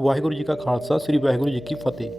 ਵਾਹਿਗੁਰੂ ਜੀ ਕਾ ਖਾਲਸਾ, ਸ੍ਰੀ ਵਾਹਿਗੁਰੂ ਜੀ ਕੀ ਫਤਿਹ।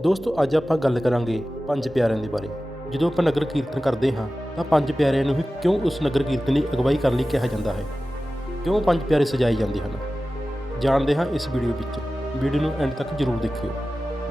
ਦੋਸਤੋ, ਅੱਜ ਆਪਾਂ ਗੱਲ ਕਰਾਂਗੇ ਪੰਜ ਪਿਆਰਿਆਂ ਦੇ ਬਾਰੇ। ਜਦੋਂ ਆਪਾਂ ਨਗਰ ਕੀਰਤਨ ਕਰਦੇ ਹਾਂ, ਤਾਂ ਪੰਜ ਪਿਆਰਿਆਂ ਨੂੰ ਹੀ ਕਿਉਂ ਉਸ ਨਗਰ ਕੀਰਤਨ ਦੀ ਅਗਵਾਈ ਕਰਨ ਲਈ ਕਿਹਾ ਜਾਂਦਾ ਹੈ? ਕਿਉਂ ਪੰਜ ਪਿਆਰੇ ਸਜਾਏ ਜਾਂਦੇ ਹਨ? ਜਾਣਦੇ ਹਾਂ ਇਸ ਵੀਡੀਓ ਵਿੱਚ। ਵੀਡੀਓ ਨੂੰ ਐਂਡ ਤੱਕ ਜ਼ਰੂਰ ਦੇਖਿਓ।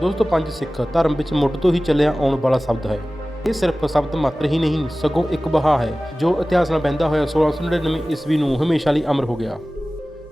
ਦੋਸਤੋ, ਪੰਜ ਸਿੱਖ ਧਰਮ ਵਿੱਚ ਮੁੱਢ ਤੋਂ ਹੀ ਚੱਲਿਆ ਆਉਣ ਵਾਲਾ ਸ਼ਬਦ ਹੈ। ਇਹ ਸਿਰਫ ਸ਼ਬਦ ਮਾਤਰ ਹੀ ਨਹੀਂ, ਸਗੋਂ ਇੱਕ ਬਹਾ ਹੈ, ਜੋ ਇਤਿਹਾਸ ਨਾਲ ਬਹਿੰਦਾ ਹੋਇਆ 1699 ਈਸਵੀ ਨੂੰ ਹਮੇਸ਼ਾ ਲਈ ਅਮਰ ਹੋ ਗਿਆ।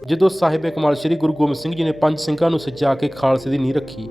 ਜਦੋਂ ਸਾਹਿਬ ਕਮਾਲ ਸ੍ਰੀ ਗੁਰੂ ਗੋਬਿੰਦ ਸਿੰਘ ਜੀ ਨੇ ਪੰਜ ਸਿੰਘਾਂ ਨੂੰ ਸਜਾ ਕੇ ਖਾਲਸੇ ਦੀ ਨੀਂਹ ਰੱਖੀ,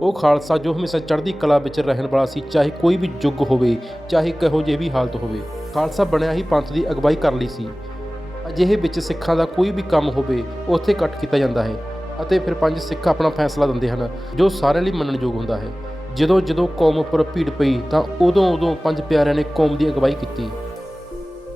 ਉਹ ਖਾਲਸਾ ਜੋ ਹਮੇਸ਼ਾ ਚੜ੍ਹਦੀ ਕਲਾ ਵਿੱਚ ਰਹਿਣ ਵਾਲਾ ਸੀ, ਚਾਹੇ ਕੋਈ ਵੀ ਯੁੱਗ ਹੋਵੇ, ਚਾਹੇ ਕਿਹੋ ਜਿਹੀ ਵੀ ਹਾਲਤ ਹੋਵੇ, ਖਾਲਸਾ ਬਣਿਆ ਹੀ ਪੰਥ ਦੀ ਅਗਵਾਈ ਕਰ ਲਈ ਸੀ। ਅਜਿਹੇ ਵਿੱਚ ਸਿੱਖਾਂ ਦਾ ਕੋਈ ਵੀ ਕੰਮ ਹੋਵੇ, ਉੱਥੇ ਇਕੱਠ ਕੀਤਾ ਜਾਂਦਾ ਹੈ ਅਤੇ ਫਿਰ ਪੰਜ ਸਿੱਖ ਆਪਣਾ ਫੈਸਲਾ ਦਿੰਦੇ ਹਨ, ਜੋ ਸਾਰਿਆਂ ਲਈ ਮੰਨਣਯੋਗ ਹੁੰਦਾ ਹੈ। ਜਦੋਂ ਜਦੋਂ ਕੌਮ ਉੱਪਰ ਭੀੜ ਪਈ, ਤਾਂ ਉਦੋਂ ਉਦੋਂ ਪੰਜ ਪਿਆਰਿਆਂ ਨੇ ਕੌਮ ਦੀ ਅਗਵਾਈ ਕੀਤੀ।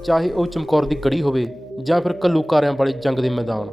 ਚਾਹੇ ਉਹ ਚਮਕੌਰ ਦੀ ਗੜੀ ਹੋਵੇ ਜਾਂ ਫਿਰ ਘੱਲੂਕਾਰਿਆਂ ਵਾਲੇ ਜੰਗ ਦੇ ਮੈਦਾਨ,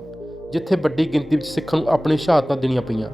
ਜਿੱਥੇ ਵੱਡੀ ਗਿਣਤੀ ਵਿੱਚ ਸਿੱਖਾਂ ਨੂੰ ਆਪਣੀ ਸ਼ਹਾਦਤਾਂ ਦੇਣੀਆਂ ਪਈਆਂ।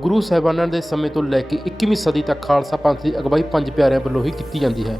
ਗੁਰੂ ਸਾਹਿਬਾਨਾਂ ਦੇ ਸਮੇਂ ਤੋਂ ਲੈ ਕੇ 21ਵੀਂ ਸਦੀ ਤੱਕ ਖਾਲਸਾ ਪੰਥ ਦੀ ਅਗਵਾਈ ਪੰਜ ਪਿਆਰਿਆਂ ਵੱਲੋਂ ਹੀ ਕੀਤੀ ਜਾਂਦੀ ਹੈ।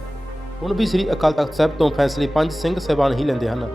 ਹੁਣ ਵੀ ਸ੍ਰੀ ਅਕਾਲ ਤਖਤ ਸਾਹਿਬ ਤੋਂ ਫੈਸਲੇ ਪੰਜ ਸਿੰਘ ਸਾਹਿਬਾਨ ਹੀ ਲੈਂਦੇ ਹਨ,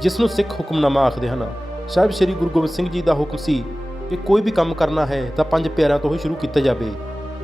ਜਿਸ ਨੂੰ ਸਿੱਖ ਹੁਕਮਨਾਮਾ ਆਖਦੇ ਹਨ। ਸਾਹਿਬ ਸ੍ਰੀ ਗੁਰੂ ਗੋਬਿੰਦ ਸਿੰਘ ਜੀ ਦਾ ਹੁਕਮ ਸੀ ਕਿ ਕੋਈ ਵੀ ਕੰਮ ਕਰਨਾ ਹੈ ਤਾਂ ਪੰਜ ਪਿਆਰਿਆਂ ਤੋਂ ਹੀ ਸ਼ੁਰੂ ਕੀਤਾ ਜਾਵੇ,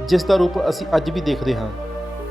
ਜਿਸ ਦਾ ਰੂਪ ਅਸੀਂ ਅੱਜ ਵੀ ਦੇਖਦੇ ਹਾਂ।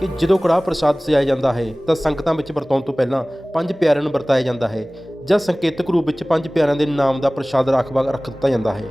ਕਿ ਜਦੋਂ ਕੜਾਹ ਪ੍ਰਸਾਦ ਸਜਾਇਆ ਜਾਂਦਾ ਹੈ, ਤਾਂ ਸੰਗਤਾਂ ਵਿੱਚ ਵਰਤਾਉਣ ਤੋਂ ਪਹਿਲਾਂ ਪੰਜ ਪਿਆਰਿਆਂ ਨੂੰ ਵਰਤਾਇਆ ਜਾਂਦਾ ਹੈ ਜਾਂ ਸੰਕੇਤਕ ਰੂਪ ਵਿੱਚ ਪੰਜ ਪਿਆਰਿਆਂ ਦੇ ਨਾਮ ਦਾ ਪ੍ਰਸਾਦ ਰਾਖਵਾ ਰੱਖ ਦਿੱਤਾ ਜਾਂਦਾ ਹੈ।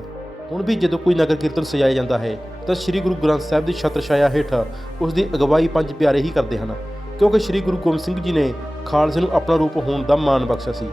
ਹੁਣ ਵੀ ਜਦੋਂ ਕੋਈ ਨਗਰ ਕੀਰਤਨ ਸਜਾਇਆ ਜਾਂਦਾ ਹੈ, ਤਾਂ ਸ੍ਰੀ ਗੁਰੂ ਗ੍ਰੰਥ ਸਾਹਿਬ ਦੀ ਛਤਰ ਛਾਇਆ ਹੇਠ ਉਸ ਦੀ ਅਗਵਾਈ ਪੰਜ ਪਿਆਰੇ ਹੀ ਕਰਦੇ ਹਨ, ਕਿਉਂਕਿ ਸ੍ਰੀ ਗੁਰੂ ਗੋਬਿੰਦ ਸਿੰਘ ਜੀ ਨੇ ਖਾਲਸੇ ਨੂੰ ਆਪਣਾ ਰੂਪ ਹੋਣ ਦਾ ਮਾਣ ਬਖਸ਼ਿਆ ਸੀ।